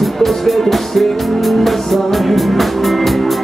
Rikos vedus sinne sain.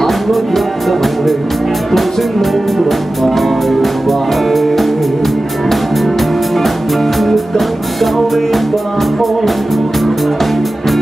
Annoin lähtävälle toisen mulla maailmain. Mutta kauniimpaa on,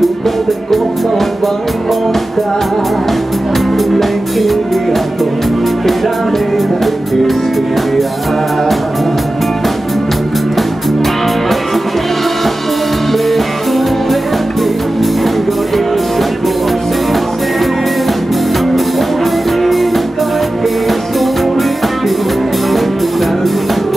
kun pelte kohtaan vain on tää. Lenkkiviaton, kerää meitä keskellä jää.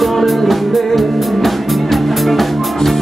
Todellinen,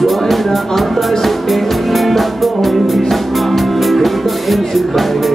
sua enää antaisi enkä pois. Keitä ensimmäinen, niin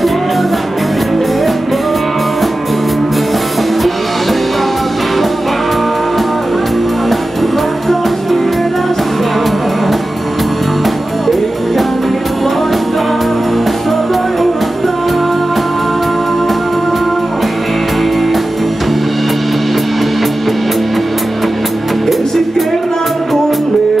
Kerran kun me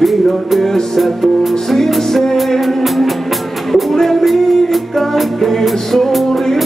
vihdoin yössä tunsin sen. Rakkaus.